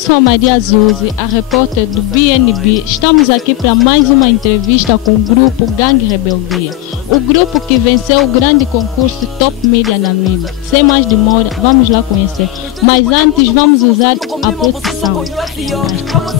Sou a Maria Zuzi, a repórter do BNB. Estamos aqui para mais uma entrevista com o grupo Gangue Rebeldia. O grupo que venceu o grande concurso Top Media na Mídia. Sem mais demora, vamos lá conhecer. Mas antes vamos usar a proteção.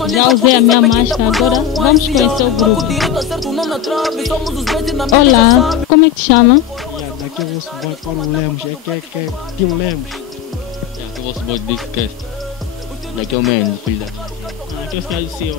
Já usei a minha máscara, agora vamos conhecer o grupo. Olá, como é que te chama? Yeah, daqui é o vosso boy Paulo Lemos, é que é que é Tio Lemos. Aqui o vosso boy daqui é o menos, filho da. Ah, Aqui é o senhor disse eu,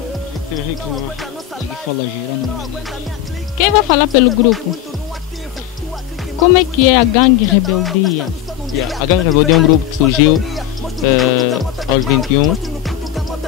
que tem que não. Aqui fala girando. Quem vai falar pelo grupo? Como é que é a Gangue Rebeldia? Yeah. A Gangue Rebelde é um grupo que surgiu eh, aos 21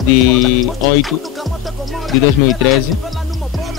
de 8 de 2013.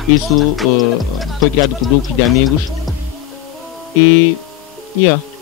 Isso eh, foi criado por grupos de amigos. E yeah, E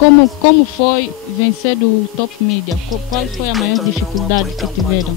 como, como foi vencer o Top Media? Qu- Qual foi a maior dificuldade que tiveram?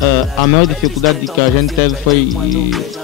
eh, a maior dificuldade que a gente teve foi,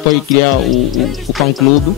foi criar o, o, o fã clube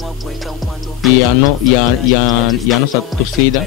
e a, no, e, a, e, a, e a nossa torcida,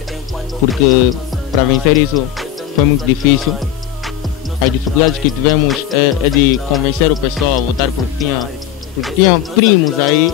porque para vencer isso foi muito difícil. As dificuldades que tivemos é, é de convencer o pessoal a votar porque tinha, porque tinha primos aí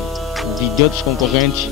de, de outros concorrentes,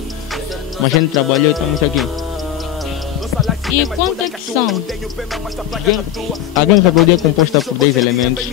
mas a gente trabalhou e estamos aqui. E quanto é que são? A Gangue Rebelde é composta por 10 elementos,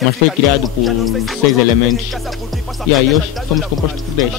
mas foi criado por 6 elementos. E aí hoje somos compostos por 10.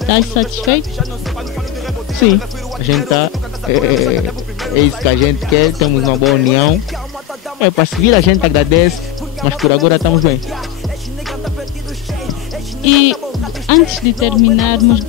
Estás satisfeito? Sim, a gente tá. É, é isso que a gente quer, temos uma boa união. É, para se vir a gente agradece, mas por agora estamos bem. E antes de terminarmos,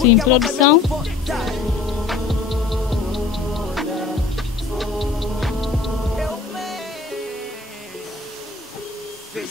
sim, produção,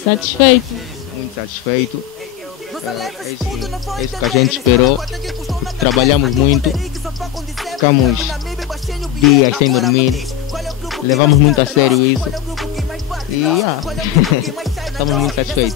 satisfeito? Muito satisfeito. É, é isso, é isso que a gente esperou. Trabalhamos muito, ficamos dias sem dormir, levamos muito a sério isso. E ah, estamos muito satisfeitos.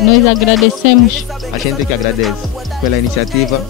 Nós agradecemos. A gente que agradece pela iniciativa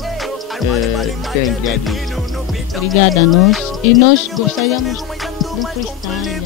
é, de terem criado isso. Obrigada a nós. E nós gostaríamos de um freestyle.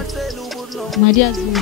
Assim. Maria Azul.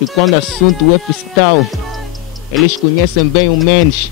E quando o assunto é freestyle, eles conhecem bem o Mendes,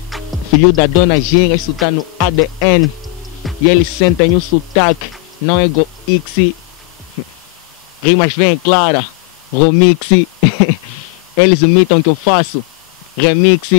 filho da dona Ginga, isso tá no ADN. E eles sentem o sotaque, não é go X. Rimas bem clara, remix. eles imitam o que eu faço, remix.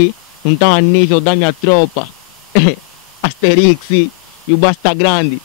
Não estão a nível da minha tropa. Asterix e o Basta Grande,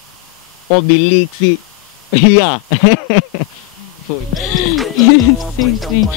Obelix. Yeah. Foi. sim, sim.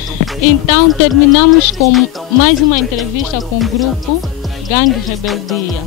Então terminamos com mais uma entrevista com o grupo Gangue Rebeldia.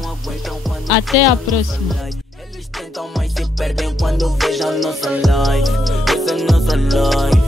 Até a próxima. Eles tentam, mas se perdem quando vejam nossa live. Essa é nossa live,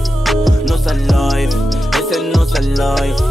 nossa live. Essa é nossa live,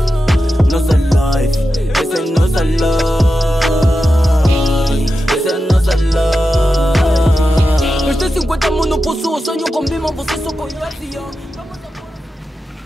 nossa live. Essa é nossa live, 50 mil no pulso, o sonho com bima, você só conhece.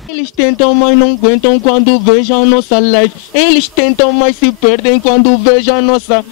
Eles tentam, mas não aguentam quando vejam nossa live. Eles tentam, mas se perdem quando vejam nossa.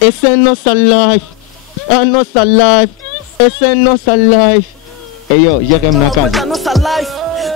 Essa é nossa live. A nossa live. Essa é nossa live. Ei, eu, já na casa. nossa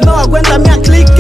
não aguenta minha clique.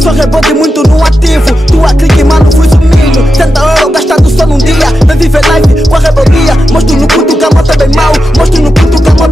Só rebote muito no ativo. Tua clique, mano, fui sumido. 70 euros gastado só num dia. Vem viver life com a rebeldia. Mostro no puto que a moto é bem mau. Mostro no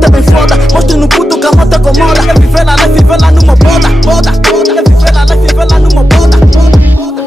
puto que a moto é bem foda. Mostro no puto que a moto é comoda. Quer viver lá, viver lá numa boda. Boda, boda. Quer viver lá, viver lá numa boda. boda, boda.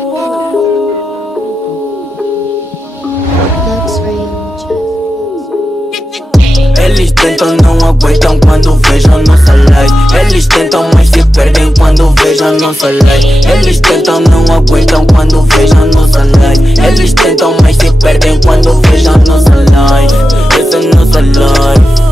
Eles tentam, não aguentam quando vejam nossa live. Eles tentam, mas se perdem quando vejam nossa live. Eles tentam, não aguentam quando vejam nossa live. Eles tentam, mas se perdem quando vejam nossa live. Essa é nossa live,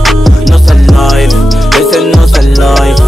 nossa live. Essa é nossa live,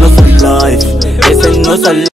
nossa live. Essa é nossa live.